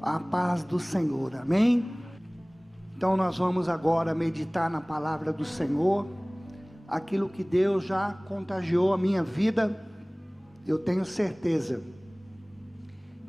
a paz do Senhor, amém? Então nós vamos agora meditar na palavra do Senhor, aquilo que Deus já contagiou a minha vida, eu tenho certeza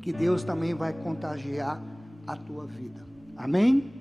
que Deus também vai contagiar a tua vida, amém?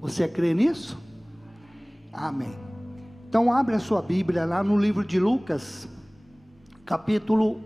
Você crê nisso? Amém. Então abre a sua Bíblia lá no livro de Lucas, capítulo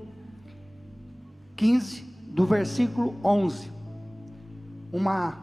15, do versículo 11. Uma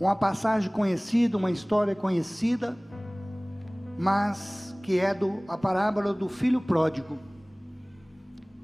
uma passagem conhecida, uma história conhecida, mas que é do a parábola do filho pródigo.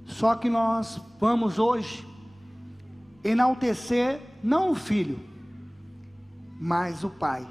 Só que nós vamos hoje enaltecer não o filho, mas o pai.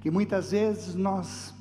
Que muitas vezes nós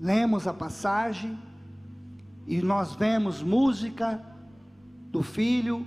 lemos a passagem e nós vemos música do filho,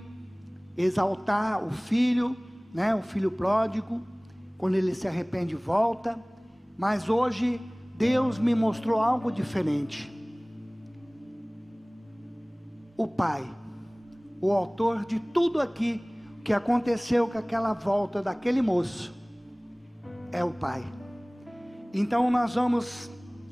exaltar o filho, né, o filho pródigo, quando ele se arrepende volta, mas hoje Deus me mostrou algo diferente. O Pai, o autor de tudo aqui que aconteceu com aquela volta daquele moço, é o Pai. Então nós vamos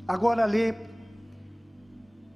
agora ler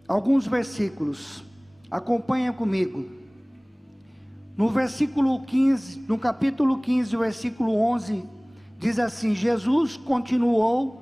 alguns versículos. Acompanha comigo. No versículo 15, no capítulo 15, versículo 11, diz assim: Jesus continuou.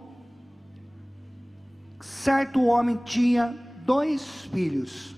Certo homem tinha dois filhos.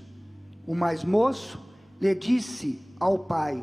O mais moço lhe disse ao pai: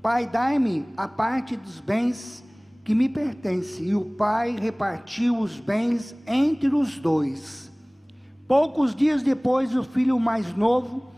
Pai, dai-me a parte dos bens que me pertence. E o pai repartiu os bens entre os dois. Poucos dias depois, o filho mais novo,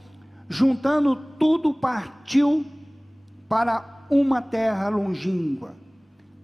juntando tudo, partiu para uma terra longínqua.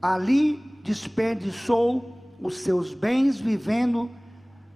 Ali desperdiçou os seus bens vivendo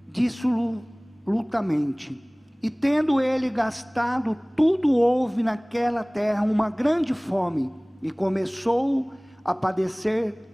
dissolutamente. E tendo ele gastado tudo, houve naquela terra uma grande fome e começou a padecer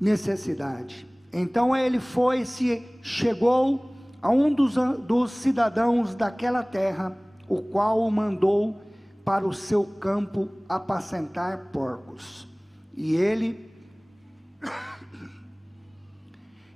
necessidade. Então ele foi se chegou a um dos, dos cidadãos daquela terra, o qual o mandou para o seu campo apacentar porcos. E ele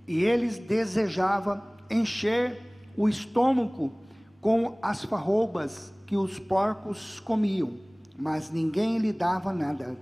e eles desejava encher o estômago com as farrobas que os porcos comiam, mas ninguém lhe dava nada.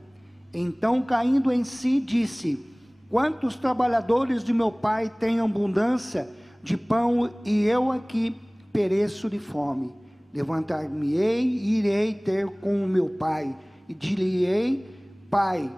Então, caindo em si, disse: Quantos trabalhadores de meu pai têm abundância de pão e eu aqui pereço de fome? Levantar-me-ei e irei ter com o meu pai, e dir-lhe-ei: Pai,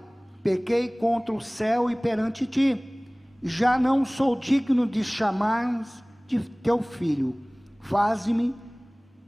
pequei contra o céu e perante ti, já não sou digno de chamar de teu filho, faze-me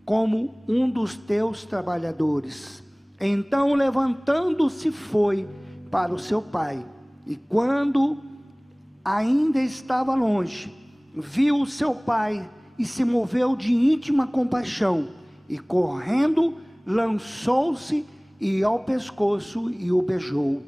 como um dos teus trabalhadores. Então, levantando-se, foi para o seu pai, e quando ainda estava longe, viu o seu pai e se moveu de íntima compaixão, e correndo, lançou-se e ao pescoço e o beijou.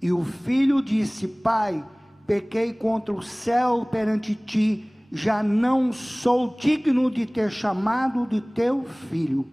E o filho disse: Pai, pequei contra o céu perante ti, já não sou digno de ter chamado de teu filho.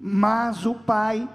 Mas o pai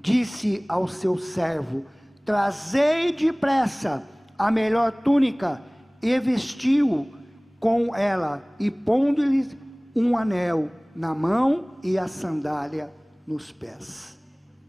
disse ao seu servo: Trazei depressa a melhor túnica e vestiu com ela, e pondo-lhe um anel na mão e a sandália nos pés.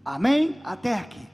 Amém? Até aqui.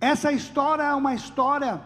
Essa história é uma história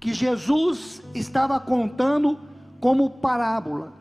que Jesus estava contando como parábola.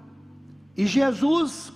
E Jesus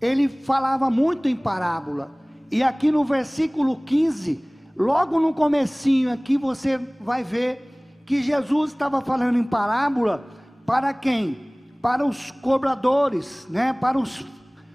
ele falava muito em parábola. E aqui no versículo 15, logo no comecinho aqui você vai ver que Jesus estava falando em parábola para quem? Para os cobradores, né? Para os,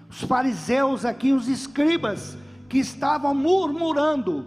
os fariseus aqui, os escribas que estavam murmurando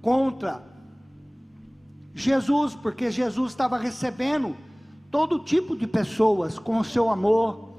contra Jesus, porque Jesus estava recebendo todo tipo de pessoas com o seu amor,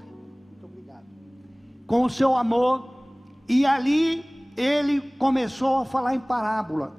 com o seu amor, e ali ele começou a falar em parábola.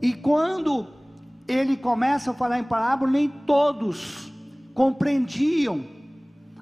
E quando ele começa a falar em parábola, nem todos compreendiam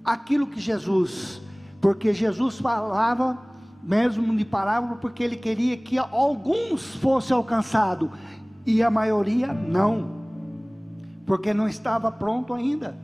aquilo que Jesus, porque Jesus falava mesmo de parábola, porque ele queria que alguns fossem alcançados e a maioria não, porque não estava pronto ainda.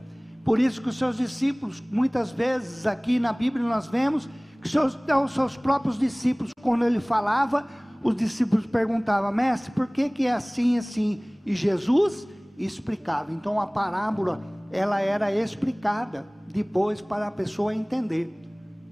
Por isso que os seus discípulos, muitas vezes aqui na Bíblia nós vemos que seus, os seus próprios discípulos, quando ele falava, os discípulos perguntavam, mestre, por que, que é assim, assim? E Jesus explicava. Então a parábola, ela era explicada depois para a pessoa entender.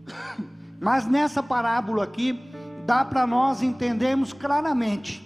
Mas nessa parábola aqui, dá para nós entendermos claramente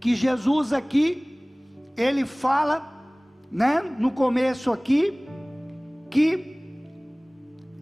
que Jesus aqui, ele fala, né, no começo aqui, que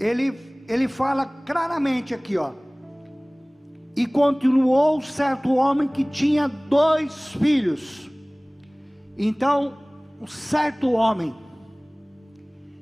ele, ele fala claramente aqui, ó. E continuou certo homem que tinha dois filhos. Então, um certo homem.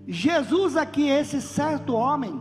Jesus aqui, esse certo homem,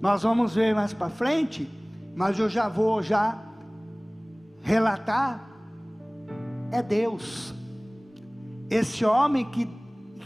nós vamos ver mais para frente, mas eu já vou já relatar é Deus. Esse homem que,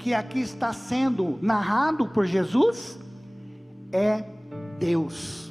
que aqui está sendo narrado por Jesus é Deus.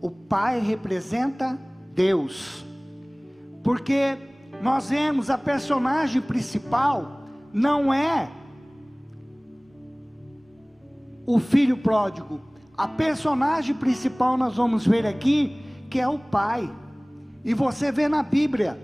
O Pai representa Deus. Porque nós vemos a personagem principal não é o filho pródigo, a personagem principal nós vamos ver aqui, que é o pai. E você vê na Bíblia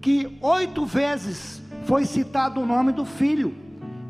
que oito vezes foi citado o nome do filho,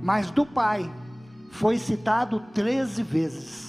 mas do pai foi citado treze vezes.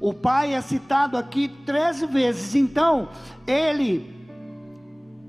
O pai é citado aqui treze vezes, então ele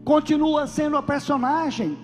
continua sendo a personagem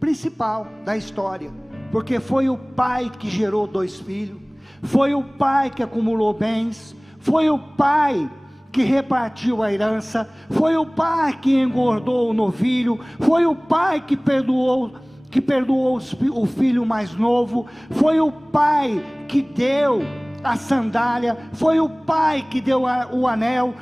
principal da história, porque foi o pai que gerou dois filhos foi o pai que acumulou bens, foi o pai que repartiu a herança, foi o pai que engordou o novilho, foi o pai que perdoou que perdoou o filho mais novo, foi o pai que deu a sandália, foi o pai que deu a, o anel,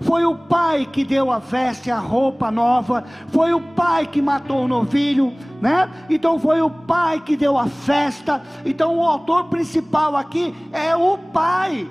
foi o pai que deu a veste, a roupa nova, foi o pai que matou o novilho, né? Então foi o pai que deu a festa. Então o autor principal aqui é o pai.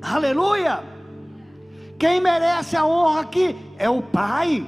Aleluia! Quem merece a honra aqui é o pai.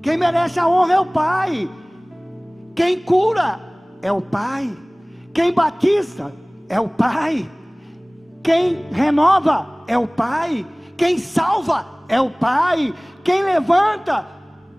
Quem merece a honra é o pai. Quem cura é o pai. Quem batiza é o Pai. Quem renova é o Pai. Quem salva é o Pai. Quem levanta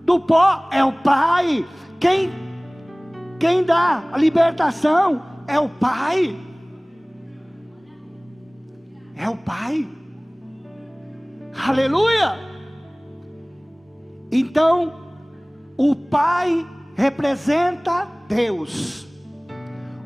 do pó é o Pai. Quem, quem dá a libertação é o Pai. É o Pai. Aleluia! Então, o Pai representa Deus.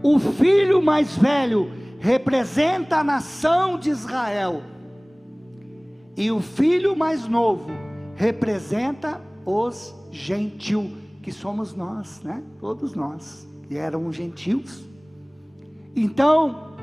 O filho mais velho representa a nação de Israel, e o filho mais novo representa os gentios, que somos nós, né? Todos nós, que eram gentios. Então,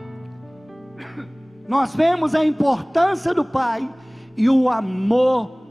nós vemos a importância do pai e o amor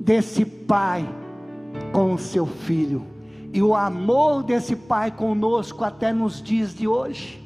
desse pai com o seu filho e o amor desse Pai conosco até nos dias de hoje.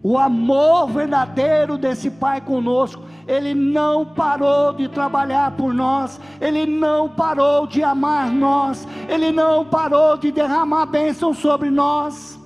O amor verdadeiro desse Pai conosco, Ele não parou de trabalhar por nós, Ele não parou de amar nós, Ele não parou de derramar bênção sobre nós.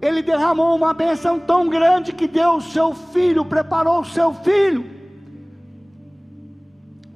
Ele derramou uma bênção tão grande que deu o seu filho, preparou o seu filho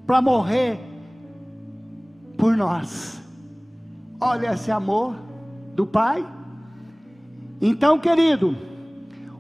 para morrer por nós. Olha esse amor do Pai. Então, querido,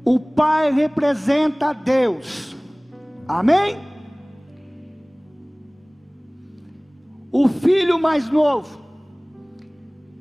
o Pai representa Deus. Amém? O filho mais novo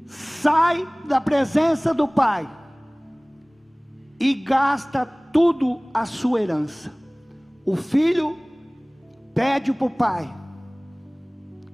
sai da presença do Pai e gasta tudo a sua herança. O filho pede para o pai: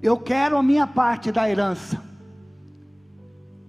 eu quero a minha parte da herança.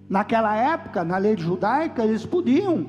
Naquela época, na lei judaica, eles podiam.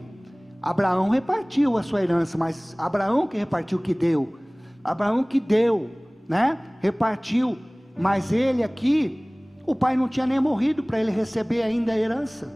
Abraão repartiu a sua herança, mas Abraão que repartiu que deu. Abraão que deu, né? Repartiu, mas ele aqui, o pai não tinha nem morrido para ele receber ainda a herança.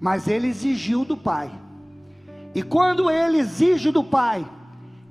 Mas ele exigiu do pai. E quando ele exige do pai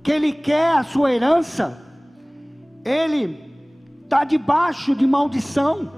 que ele quer a sua herança, ele está debaixo de maldição,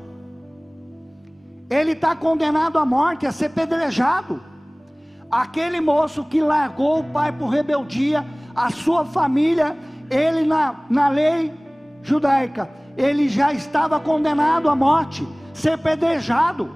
ele está condenado à morte, a ser pedrejado. Aquele moço que largou o pai por rebeldia, a sua família, ele na, na lei judaica, ele já estava condenado à morte, ser pedrejado.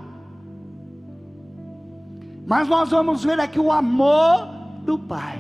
Mas nós vamos ver aqui o amor do pai,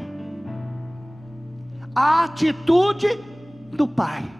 a atitude do pai,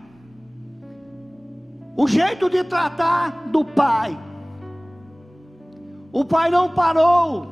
o jeito de tratar do pai. O pai não parou,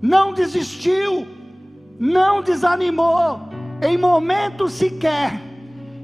não desistiu, não desanimou, em momento sequer.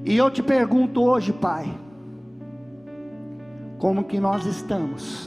E eu te pergunto hoje, pai, como que nós estamos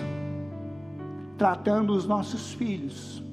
tratando os nossos filhos?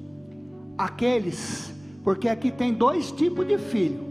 Aqueles, porque aqui tem dois tipos de filho: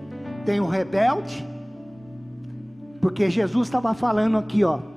tem o rebelde, porque Jesus estava falando aqui, ó,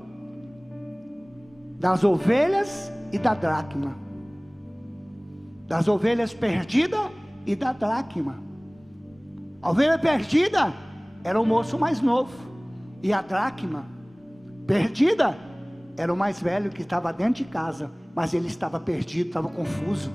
das ovelhas e da dracma das ovelhas perdidas e da dracma. A ovelha perdida era o moço mais novo, e a dracma perdida era o mais velho que estava dentro de casa, mas ele estava perdido, estava confuso.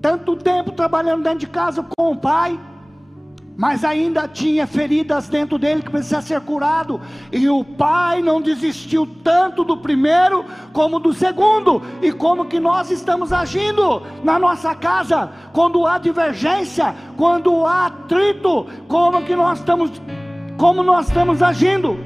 Tanto tempo trabalhando dentro de casa com o pai, mas ainda tinha feridas dentro dele que precisava ser curado, e o pai não desistiu tanto do primeiro como do segundo. E como que nós estamos agindo na nossa casa quando há divergência, quando há atrito, como que nós estamos como nós estamos agindo?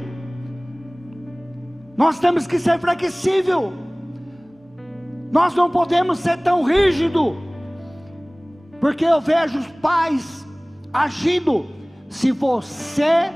Nós temos que ser flexível. Nós não podemos ser tão rígido. Porque eu vejo os pais agindo. Se você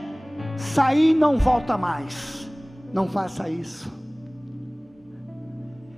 sair, não volta mais. Não faça isso.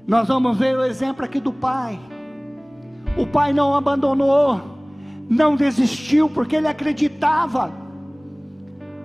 Nós vamos ver o exemplo aqui do pai. O pai não abandonou, não desistiu, porque ele acreditava.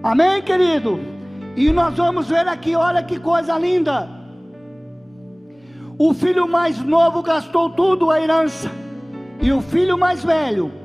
Amém, querido? E nós vamos ver aqui, olha que coisa linda. O filho mais novo gastou tudo a herança, e o filho mais velho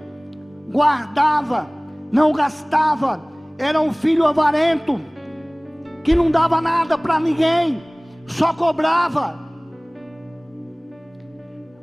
guardava, não gastava, era um filho avarento, que não dava nada para ninguém, só cobrava.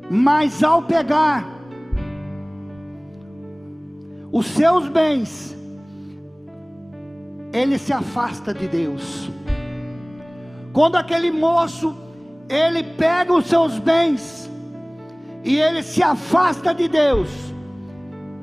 Mas ao pegar os seus bens, ele se afasta de Deus. Quando aquele moço, ele pega os seus bens e ele se afasta de Deus,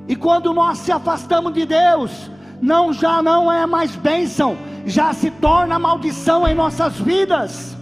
e quando nós se afastamos de Deus, não já não é mais bênção, já se torna maldição em nossas vidas.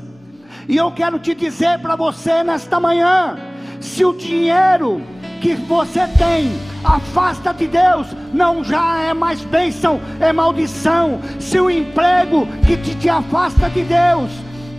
E eu quero te dizer para você nesta manhã, se o dinheiro que você tem afasta de Deus, não já é mais bênção, é maldição. Se o emprego que te, te afasta de Deus,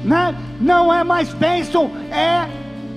né, não é mais bênção, é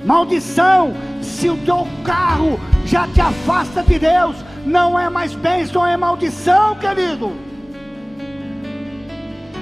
maldição. Se o teu carro já te afasta de Deus, não é mais bênção, é maldição, querido.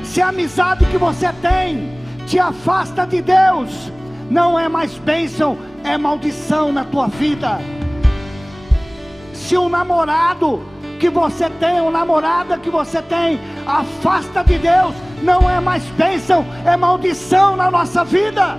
Se a amizade que você tem te afasta de Deus, não é mais bênção, é maldição na tua vida. Se o namorado que você tem, ou namorada que você tem, afasta de Deus, não é mais bênção, é maldição na nossa vida.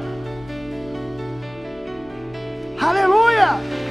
Aleluia!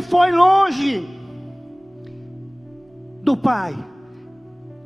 Ele foi longe do Pai.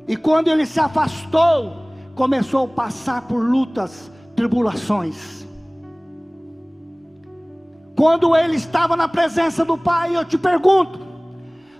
E quando ele se afastou, começou a passar por lutas, tribulações. Quando ele estava na presença do Pai, eu te pergunto: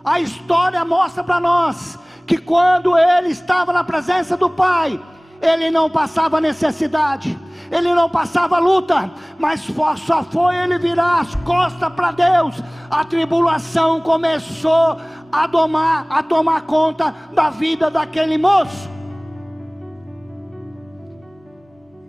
a história mostra para nós que quando ele estava na presença do Pai, ele não passava necessidade, ele não passava luta, mas só foi ele virar as costas para Deus, a tribulação começou a tomar, a tomar conta da vida daquele moço.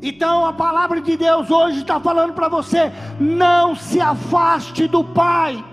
Então a palavra de Deus hoje está falando para você: não se afaste do Pai,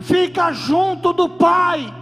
fica junto do Pai.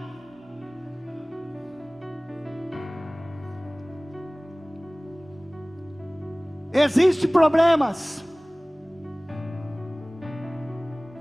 Existem problemas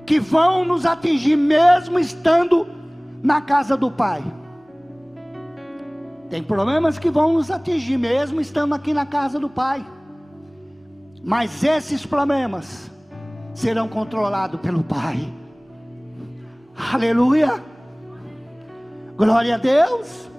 que vão nos atingir mesmo estando na casa do Pai. Tem problemas que vão nos atingir mesmo estando aqui na casa do Pai. Mas esses problemas serão controlados pelo Pai. Aleluia! Glória a Deus!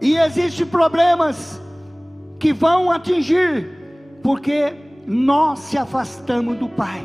E existem problemas que vão atingir, porque nós se afastamos do Pai.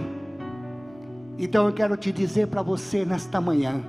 Então eu quero te dizer para você nesta manhã: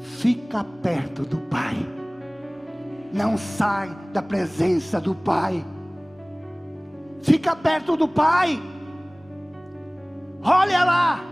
fica perto do Pai, não sai da presença do Pai, fica perto do Pai, olha lá.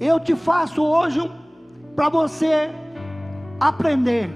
Eu te faço hoje para você aprender,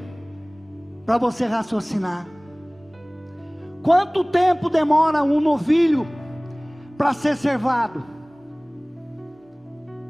para você raciocinar. Quanto tempo demora um novilho para ser servado?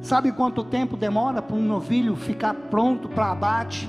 Sabe quanto tempo demora para um novilho ficar pronto para abate?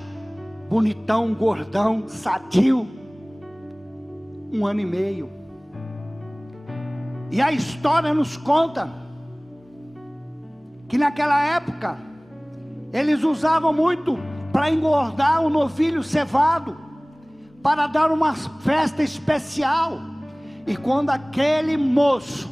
Bonitão, gordão, sadio? Um ano e meio. E a história nos conta que naquela época eles usavam muito para engordar o novilho cevado, para dar uma festa especial. E quando aquele moço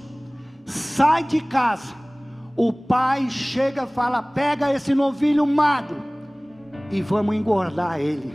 sai de casa, o pai chega e fala: pega esse novilho magro e vamos engordar ele,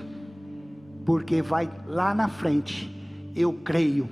porque vai lá na frente. Eu creio,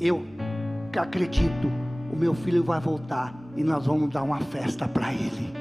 eu acredito, o meu filho vai voltar e nós vamos dar uma festa para ele.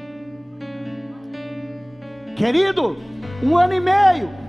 Querido, um ano e meio,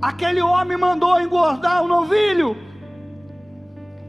aquele homem mandou engordar o novilho.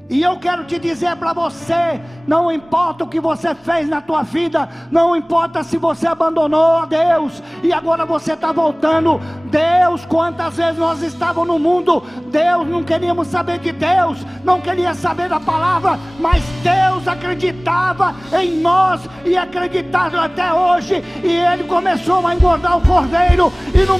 E eu quero te dizer para você: não importa o que você fez na tua vida, não importa se você abandonou a Deus e agora você está voltando. Deus, quantas vezes nós estávamos no mundo, Deus não queríamos saber de Deus, não queria saber da palavra, mas Deus acreditava em nós e acreditava até hoje. E Ele começou a engordar o cordeiro, e no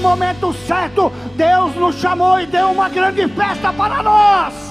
momento certo, Deus nos chamou e deu uma grande festa para nós.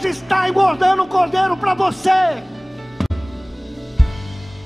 Deus está engordando o cordeiro para você.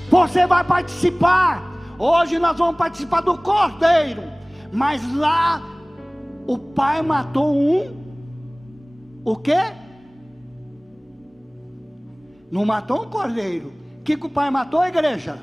Você vai participar. Hoje nós vamos participar do cordeiro. Mas lá o pai matou um. O quê? Não matou um cordeiro. O que, que o pai matou, a igreja?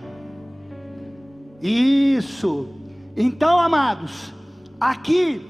Isso. Então, amados, aqui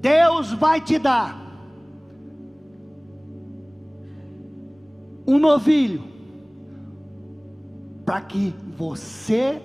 Deus vai te dar um novilho, para que você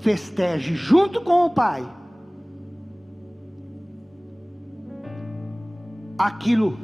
festeje junto com o Pai aquilo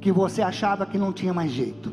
que você achava que não tinha mais jeito.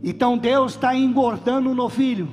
Então Deus está engordando o novilho.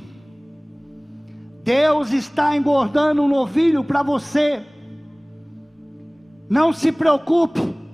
Deus está engordando o novilho para você. Não se preocupe.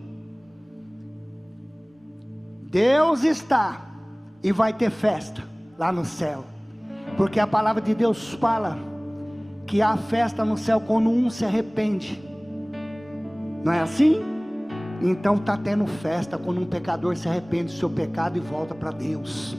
Deus está e vai ter festa lá no céu, porque a palavra de Deus fala que há festa no céu quando um se arrepende, não é assim? Então está tendo festa quando um pecador se arrepende do seu pecado e volta para Deus.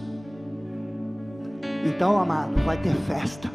Então, amado, vai ter festa.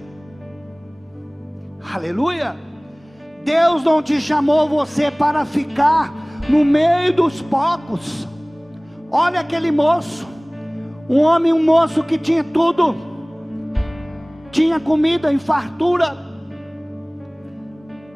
Aleluia! Deus não te chamou você para ficar no meio dos poucos. Olha aquele moço, um homem, um moço que tinha tudo, tinha comida em fartura,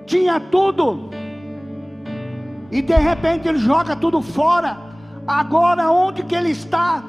tinha tudo, e de repente ele joga tudo fora. Agora onde que ele está?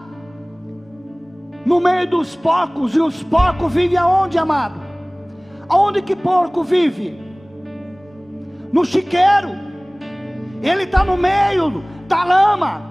No meio dos porcos, e os porcos vivem aonde, amado? Aonde que porco vive? No chiqueiro. Ele está no meio da lama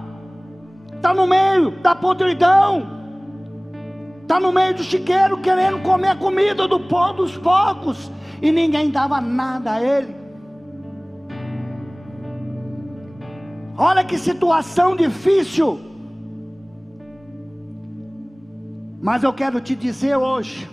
está no meio da podridão, está no meio do chiqueiro querendo comer a comida do pó dos porcos, e ninguém dava nada a ele. Olha que situação difícil. Mas eu quero te dizer hoje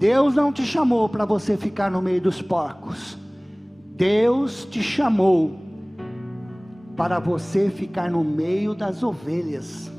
Deus não te chamou para você ficar no meio dos porcos. Deus te chamou para você ficar no meio das ovelhas.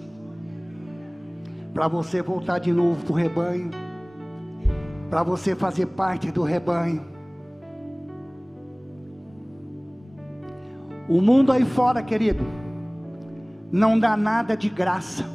Para você voltar de novo para o rebanho. Para você fazer parte do rebanho. O mundo aí fora, querido, não dá nada de graça.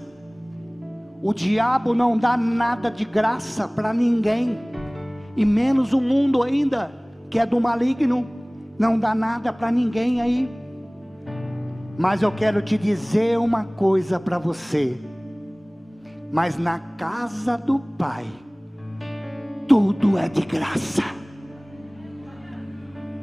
O diabo não dá nada de graça para ninguém, e menos o mundo ainda, que é do maligno, não dá nada para ninguém aí. Mas eu quero te dizer uma coisa para você. Mas na casa do Pai, tudo é de graça.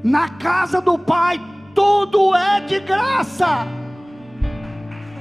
Na casa do Pai, tudo é de graça.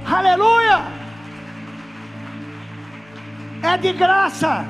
Aleluia! é de graça.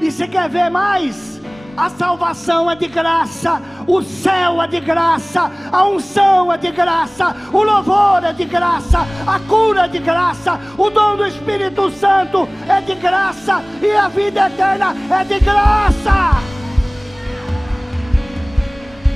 E se quer ver mais? A salvação é de graça, o céu é de graça, a unção é de graça, o louvor é de graça, a cura é de graça, o dom do Espírito Santo é de graça e a vida eterna é de graça.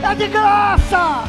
É de graça.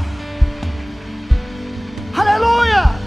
Aleluia.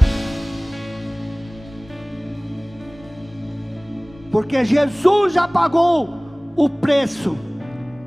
porque Jesus já pagou o preço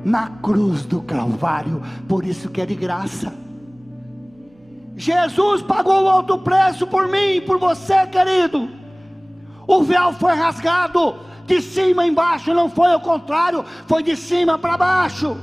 na cruz do Calvário, por isso que é de graça. Jesus pagou alto preço por mim por você, querido. O véu foi rasgado de cima embaixo, não foi o contrário, foi de cima para baixo.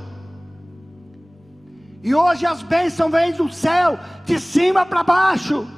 E hoje as bênçãos vêm do céu, de cima para baixo.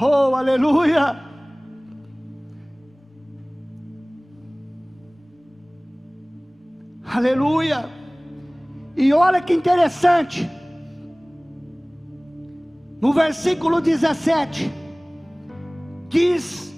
Oh, aleluia! Aleluia! E olha que interessante. No versículo 17, diz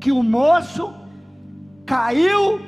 que o moço caiu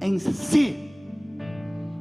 em si.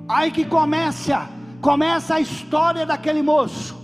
Aí que começa, começa a história daquele moço.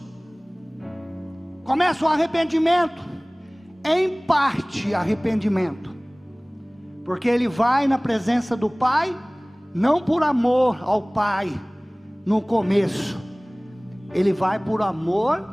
Começa o arrependimento em parte arrependimento, porque ele vai na presença do Pai, não por amor ao Pai no começo, ele vai por amor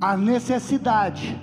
à necessidade,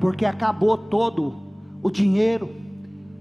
porque acabou todo o dinheiro,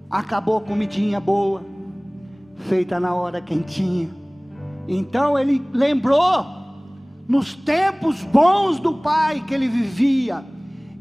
acabou a comidinha boa, feita na hora quentinha. Então ele lembrou nos tempos bons do pai que ele vivia,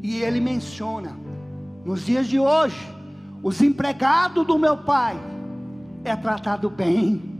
e ele menciona nos dias de hoje, os empregados do meu pai é tratado bem.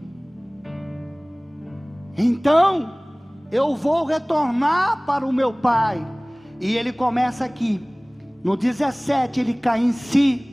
Então, eu vou retornar para o meu pai. E ele começa aqui. No 17 ele cai em si.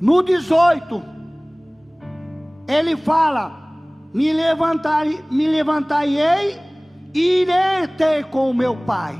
No 18 ele fala: Me levantarei, me levantarei e irei ter com o meu pai.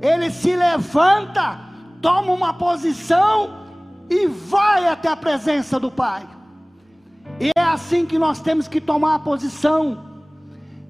Ele se levanta toma uma posição e vai até a presença do Pai. E é assim que nós temos que tomar a posição.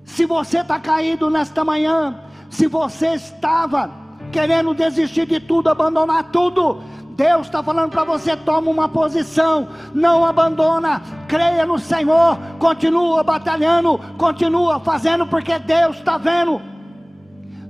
Se você está caído nesta manhã, se você estava querendo desistir de tudo, abandonar tudo, Deus está falando para você: toma uma posição, não abandona, creia no Senhor, continua batalhando, continua fazendo, porque Deus está vendo,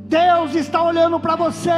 Deus está olhando para você,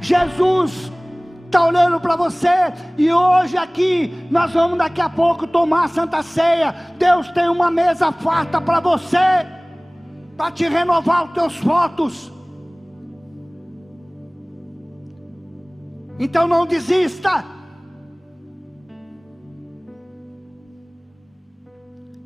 Jesus está olhando para você, e hoje aqui, nós vamos daqui a pouco tomar a Santa Ceia. Deus tem uma mesa farta para você, para te renovar os teus votos. Então não desista.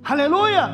Aleluia.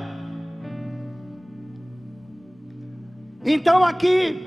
Então aqui,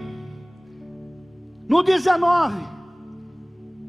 no 19,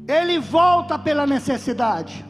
ele volta pela necessidade.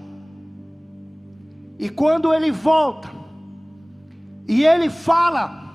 E quando ele volta, e ele fala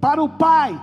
para o pai,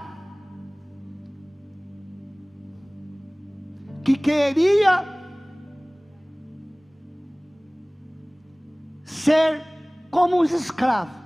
que queria ser como os escravos,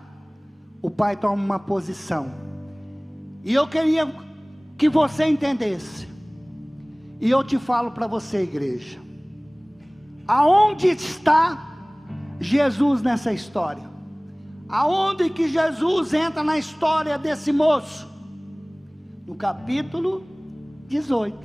o pai toma uma posição. E eu queria que você entendesse e eu te falo para você, igreja: Aonde está Jesus nessa história? Aonde que Jesus entra na história desse moço? No capítulo 18.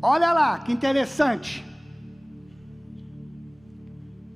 Olha lá, que interessante.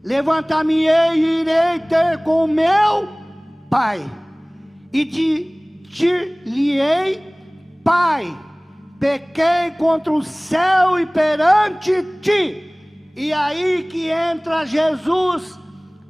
Levantar-me-ei e irei ter com o meu pai, e dir-lhe-ei, pai, pequei contra o céu e perante ti. E aí que entra Jesus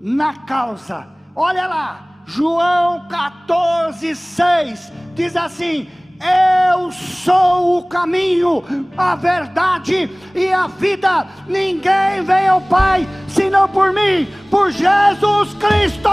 na causa. Olha lá, João 14, 6 diz assim: eu sou o caminho, a verdade e a vida. Ninguém vem ao Pai senão por mim, por Jesus Cristo.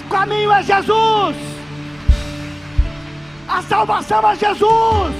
O caminho é Jesus. A salvação é Jesus.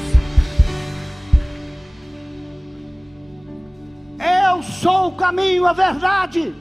Eu sou o caminho, a verdade.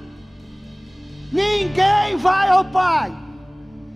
Ninguém vai ao Pai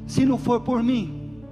se não for por mim.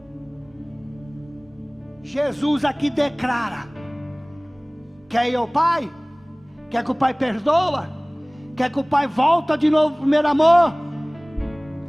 Jesus aqui declara: quer ir ao Pai? Quer que o Pai perdoa? Quer que o Pai volta de novo ao primeiro amor?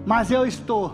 Mas eu estou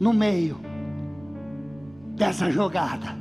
no meio dessa jogada.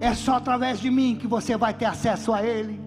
É só através de mim que você vai ter acesso a Ele.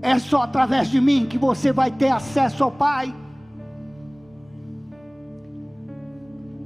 É só através de mim que você vai ter acesso ao Pai.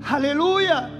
Aleluia!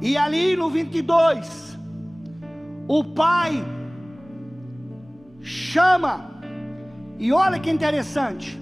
E ali no 22, o pai chama, e olha que interessante.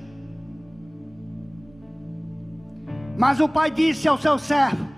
Mas o pai disse ao seu servo: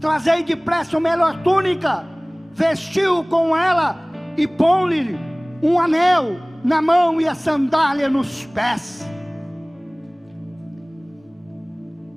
Trazei depressa a melhor túnica, vestiu com ela e põe-lhe um anel na mão e a sandália nos pés.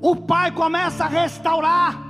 o pai começa a restaurar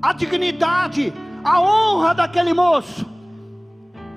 a dignidade, a honra daquele moço,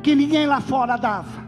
que ninguém lá fora dava.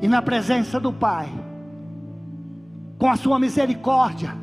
E na presença do pai, com a sua misericórdia,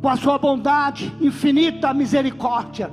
com a sua bondade, infinita misericórdia,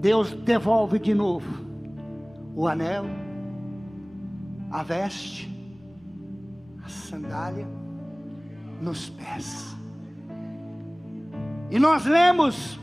Deus devolve de novo o anel, a veste, a sandália nos pés. E nós lemos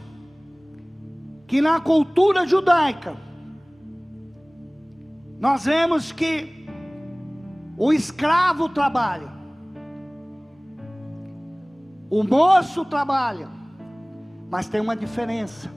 que na cultura judaica, nós vemos que o escravo trabalha, o moço trabalha, mas tem uma diferença.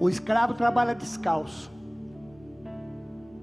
O escravo trabalha descalço,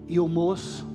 e o moço,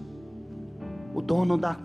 o dono da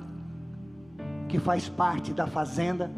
que faz parte da fazenda,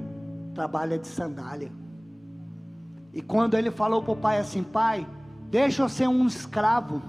trabalha de sandália. E quando ele falou para o pai assim: Pai, deixa eu ser um escravo,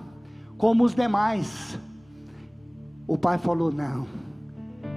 como os demais. O pai falou: Não,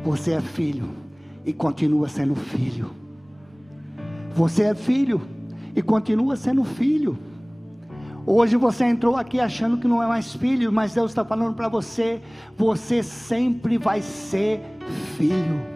você é filho e continua sendo filho. Você é filho e continua sendo filho. Hoje você entrou aqui achando que não é mais filho, mas Deus está falando para você: você sempre vai ser filho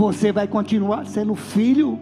você vai continuar sendo filho.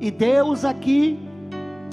E Deus aqui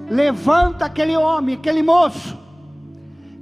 levanta aquele homem, aquele moço,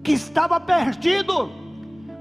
que estava perdido.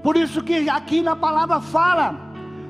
Por isso que aqui na palavra fala,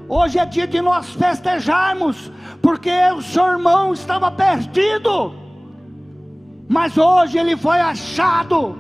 hoje é dia de nós festejarmos, porque o seu irmão estava perdido, mas hoje ele foi achado,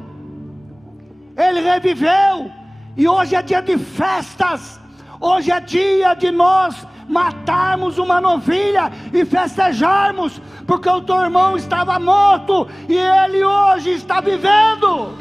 ele reviveu, e hoje é dia de festas, hoje é dia de nós matarmos uma novilha e festejarmos, porque o teu irmão estava morto e ele hoje está vivendo.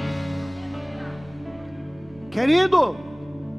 Querido,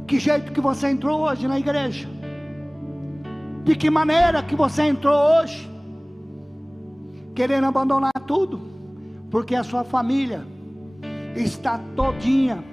que jeito que você entrou hoje na igreja? De que maneira que você entrou hoje? Querendo abandonar tudo, porque a sua família está todinha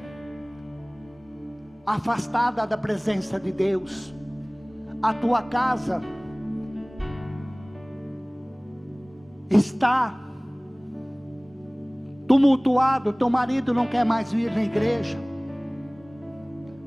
afastada da presença de Deus. A tua casa está tumultuado, teu marido não quer mais vir na igreja,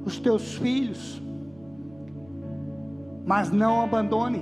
os teus filhos, mas não abandone,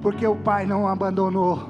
porque o pai não abandonou.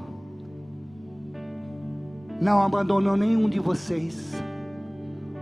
não abandonou nenhum de vocês.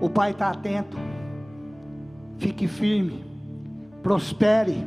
O Pai está atento. Fique firme, prospere,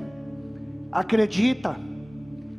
acredita,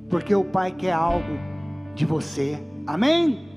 porque o Pai quer algo de você. Amém?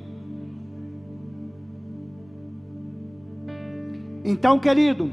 Então, querido,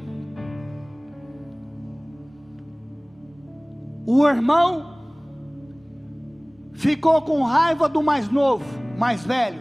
o irmão ficou com raiva do mais novo, mais velho,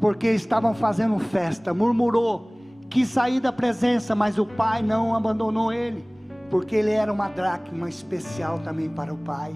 porque estavam fazendo festa, murmurou, quis sair da presença, mas o pai não abandonou ele, porque ele era uma dracma especial também para o pai.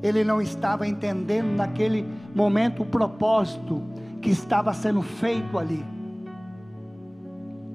Ele não estava entendendo naquele momento o propósito que estava sendo feito ali.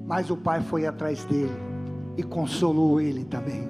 Mas o pai foi atrás dele e consolou ele também.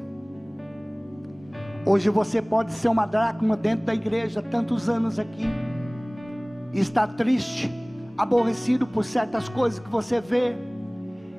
Hoje você pode ser uma dracma dentro da igreja, tantos anos aqui, e está triste, aborrecido por certas coisas que você vê,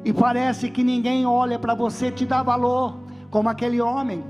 e parece que ninguém olha para você te dá valor, como aquele homem.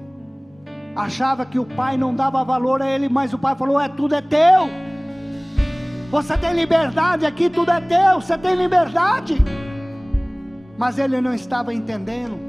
Achava que o pai não dava valor a ele, mas o pai falou: é tudo é teu. Você tem liberdade aqui, tudo é teu, você tem liberdade mas ele não estava entendendo.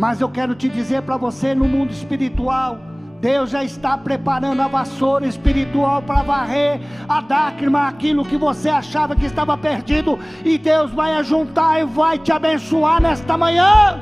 Mas eu quero te dizer para você no mundo espiritual, Deus já está preparando a vassoura espiritual para varrer a dácrima, aquilo que você achava que estava perdido, e Deus vai ajuntar e vai te abençoar nesta manhã.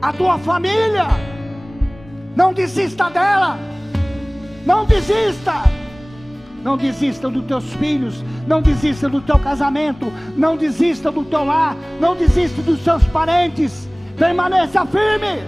A tua família, não desista dela, não desista. Não desista dos teus filhos, não desista do teu casamento, não desista do teu lar, não desista dos seus parentes. Permaneça firme.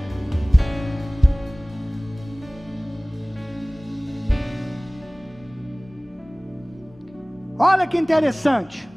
Olha que interessante.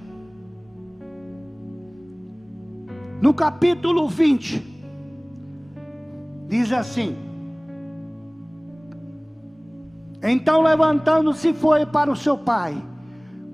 No capítulo 20, diz assim: então levantando-se foi para o seu pai.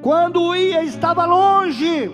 Quando ia, estava longe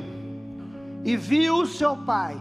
e viu o seu pai,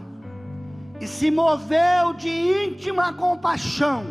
e se moveu de íntima compaixão,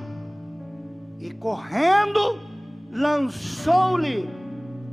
e correndo, lançou-lhe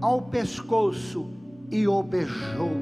ao pescoço e o beijou.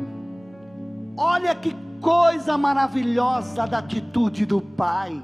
Olha que coisa maravilhosa da atitude do pai.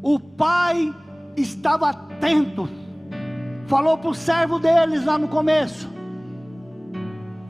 O pai estava atento, falou para o servo deles lá no começo: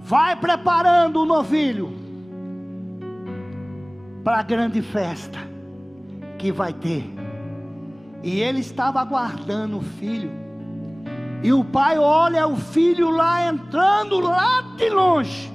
vai preparando o novilho para a grande festa que vai ter. E ele estava aguardando o filho. E o pai olha o filho lá entrando lá de longe.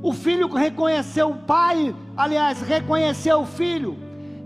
O filho reconheceu o pai, aliás, reconheceu o filho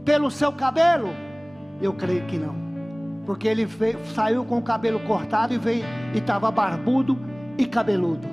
pelo seu cabelo? Eu creio que não porque ele veio, saiu com o cabelo cortado e veio e estava barbudo e cabeludo.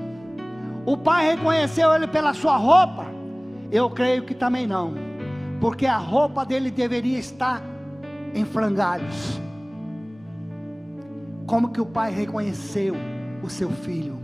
O pai reconheceu ele pela sua roupa? Eu creio que também não, porque a roupa dele deveria estar em frangalhos. Como que o pai reconheceu o seu filho?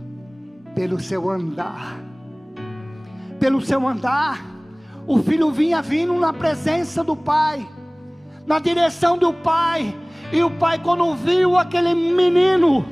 Pelo seu andar. Pelo seu andar, o filho vinha vindo na presença do pai, na direção do pai e o pai, quando viu aquele menino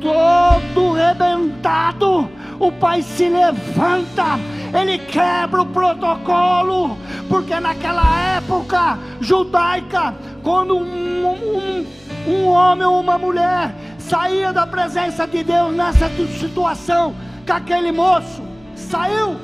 todo rebentado, o pai se levanta, ele quebra o protocolo, porque naquela época judaica, quando um, um, um homem ou uma mulher saía da presença de Deus nessa situação, com aquele moço saiu,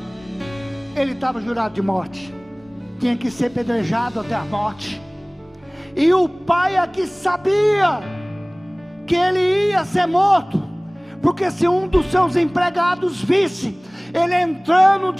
ele estava jurado de morte, tinha que ser pedrejado até a morte. E o pai aqui sabia que ele ia ser morto, porque se um dos seus empregados visse ele entrando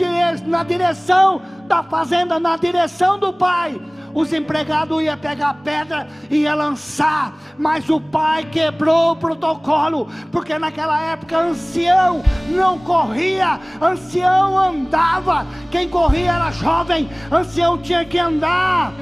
na direção da fazenda, na direção do pai, os empregados iam pegar pedra e ia lançar, mas o pai quebrou o protocolo, porque naquela época ancião não corria, ancião andava, quem corria era jovem, ancião tinha que andar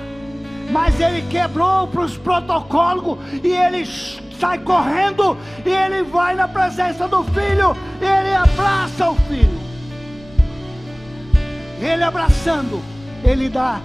mas ele quebrou para os protocolos e ele sai correndo e ele vai na presença do filho e ele abraça o filho. Ele abraçando, ele dá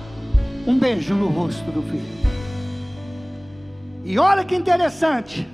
um beijo no rosto do filho. E olha que interessante.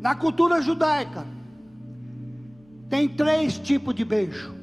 Na cultura judaica, tem três tipos de beijo: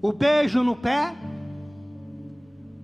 o beijo no pé,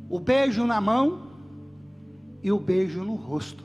o beijo na mão e o beijo no rosto.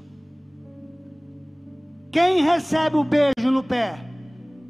Quem recebe o beijo no pé?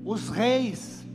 Os reis.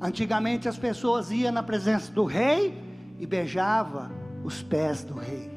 Antigamente as pessoas iam na presença do rei e beijava os pés do rei.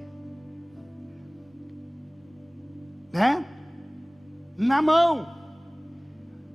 Né? Na mão.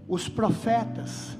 Os profetas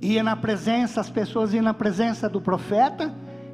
ia na presença, as pessoas iam na presença do profeta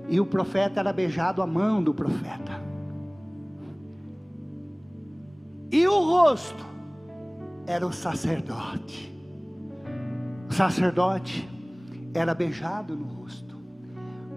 e o profeta era beijado a mão do profeta. E o rosto era o sacerdote. O sacerdote era beijado no rosto.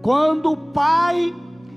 Quando o pai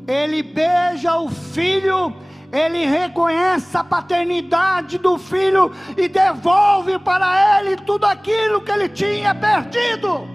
ele beija o filho, ele reconhece a paternidade do filho e devolve para ele tudo aquilo que ele tinha perdido.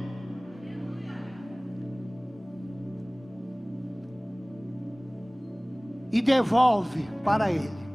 E devolve para ele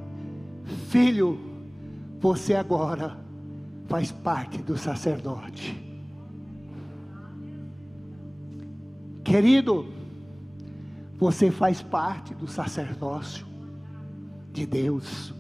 Filho, você agora faz parte do sacerdote. Querido, você faz parte do sacerdócio de Deus.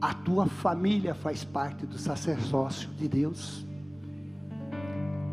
A tua família faz parte do sacerdócio de Deus.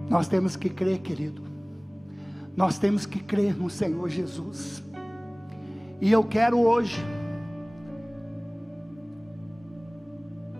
Nós temos que crer, querido. Nós temos que crer no Senhor Jesus. E eu quero hoje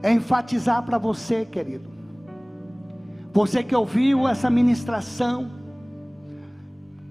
enfatizar para você, querido. Você que ouviu essa ministração,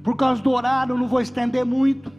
por causa do horário, não vou estender muito,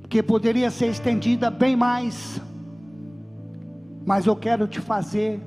porque poderia ser estendida bem mais, mas eu quero te fazer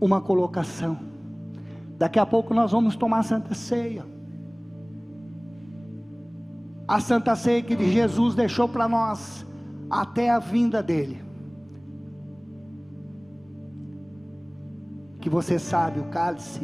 uma colocação. Daqui a pouco nós vamos tomar Santa Ceia. A Santa Ceia que Jesus deixou para nós até a vinda dele. Que você sabe, o cálice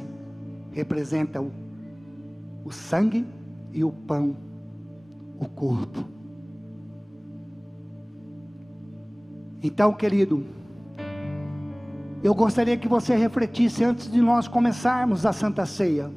representa o, o sangue e o pão, o corpo. Então, querido, eu gostaria que você refletisse antes de nós começarmos a Santa Ceia.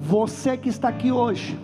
Você que está aqui hoje,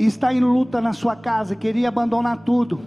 e está em luta na sua casa, queria abandonar tudo,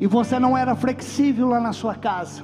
e você não era flexível lá na sua casa,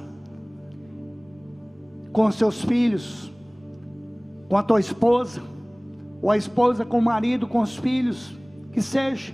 com seus filhos, com a tua esposa, ou a esposa com o marido, com os filhos, que seja,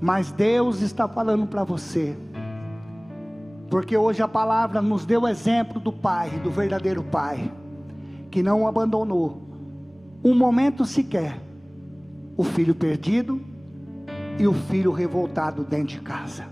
mas Deus está falando para você, porque hoje a palavra nos deu o exemplo do Pai, do verdadeiro Pai, que não o abandonou, um momento sequer, o filho perdido e o filho revoltado dentro de casa.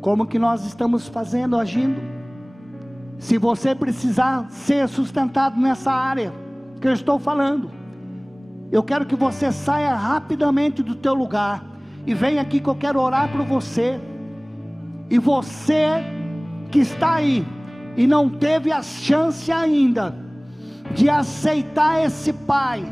Como que nós estamos fazendo, agindo? Se você precisar ser sustentado nessa área que eu estou falando, eu quero que você saia rapidamente do teu lugar e venha aqui que eu quero orar por você. E você que está aí e não teve a chance ainda de aceitar esse pai,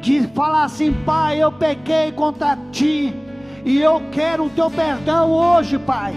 de falar assim: Pai, eu pequei contra ti, e eu quero o teu perdão hoje, Pai.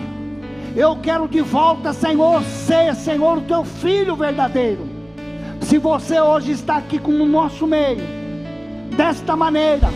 Eu quero de volta, Senhor, ser, Senhor, o teu filho verdadeiro. Se você hoje está aqui com o nosso meio, desta maneira,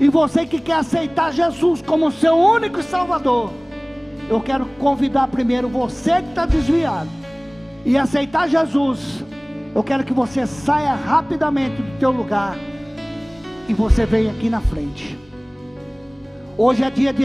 e você que quer aceitar Jesus como seu único Salvador, eu quero convidar primeiro você que está desviado e aceitar Jesus eu quero que você saia rapidamente do teu lugar e você venha aqui na frente. Hoje é dia de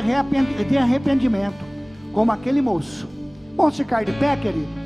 arrependimento, como aquele moço. Vamos ficar de pé, querido?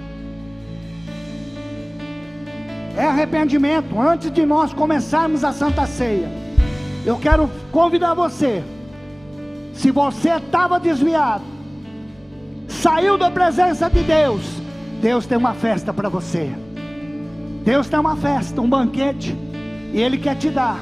É arrependimento. Antes de nós começarmos a Santa Ceia, eu quero convidar você. Se você estava desviado, saiu da presença de Deus, Deus tem uma festa para você. Deus tem uma festa, um banquete, e Ele quer te dar.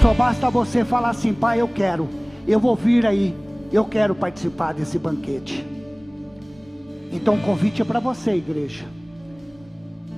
Só basta você falar assim: Pai, eu quero, eu vou vir aí, eu quero participar desse banquete. Então o convite é para você, igreja.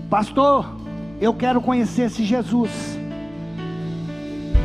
Pastor, eu quero conhecer esse Jesus.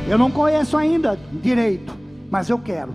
Eu não conheço ainda direito, mas eu quero.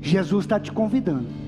Jesus está te convidando.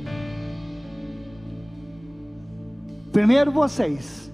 Primeiro vocês.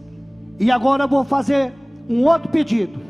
E agora eu vou fazer um outro pedido.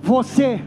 Você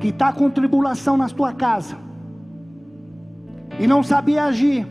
que está com tribulação na sua casa e não sabia agir,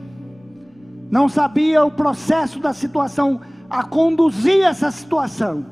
não sabia o processo da situação a conduzir essa situação,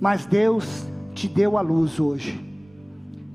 mas Deus te deu a luz hoje,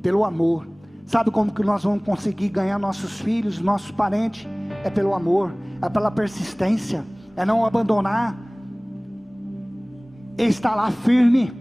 pelo amor. Sabe como que nós vamos conseguir ganhar nossos filhos, nossos parentes? É pelo amor, é pela persistência, é não abandonar, é estar lá firme.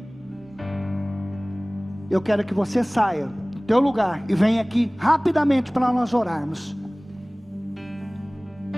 Eu quero que você saia do teu lugar e venha aqui rapidamente para nós orarmos.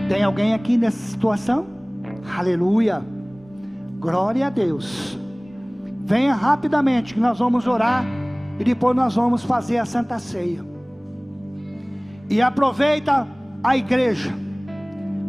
Tem alguém aqui nessa situação? Aleluia. Glória a Deus. Venha rapidamente que nós vamos orar e depois nós vamos fazer a Santa Ceia. E aproveita a igreja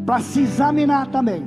para se examinar também.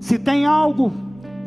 Se tem algo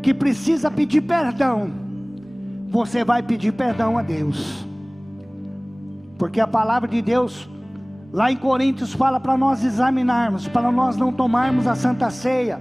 que precisa pedir perdão, você vai pedir perdão a Deus. Porque a palavra de Deus Lá em Coríntios fala para nós examinarmos, para nós não tomarmos a santa ceia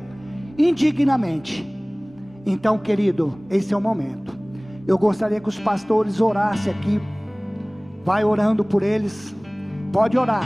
indignamente. Então, querido, esse é o momento. Eu gostaria que os pastores orassem aqui. Vai orando por eles. Pode orar.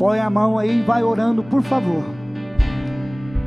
Põe a mão aí e vai orando, por favor.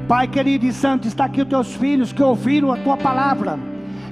Pai querido e santo, está aqui os teus filhos que ouviram a tua palavra.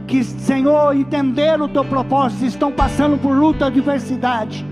Que, Senhor, entenderam o teu propósito, estão passando por luta, adversidade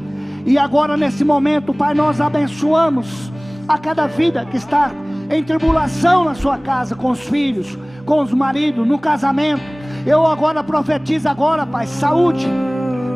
e agora, nesse momento, Pai, nós abençoamos a cada vida que está em tribulação na sua casa, com os filhos, com os maridos, no casamento. Eu agora profetizo agora, Pai, saúde,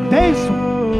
bênção,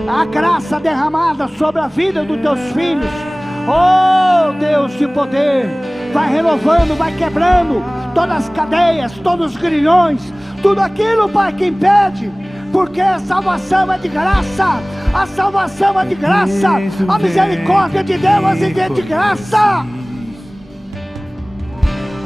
a graça derramada sobre a vida dos teus filhos. Oh Deus de poder, vai renovando, vai quebrando todas as cadeias, todos os grilhões, tudo aquilo, Pai, que impede, porque a salvação é de graça. A salvação é de graça, a misericórdia de Deus é de graça.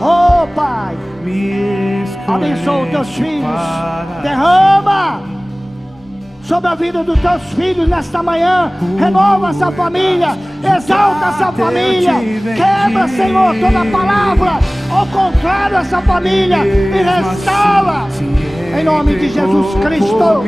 Oh Pai, abençoa os teus filhos, derrama sobre a vida dos teus filhos nesta manhã. Renova essa família, exalta essa família, quebra, Senhor, toda palavra ao contrário essa família e restaura em nome de Jesus Cristo.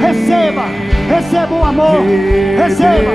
Receba receba o amor, receba.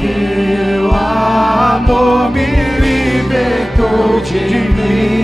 Teu amor me libertou de mim.